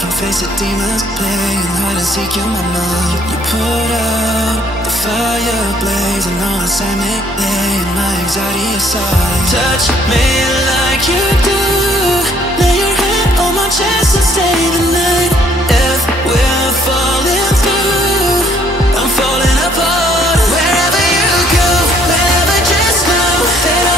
can face the demons Playing hide and seek in my mind. You put out the fire blaze And all inside me laying my anxiety aside. Touch me like you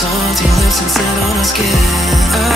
salty lips and sand on our skin.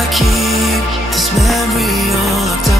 I keep this memory all locked up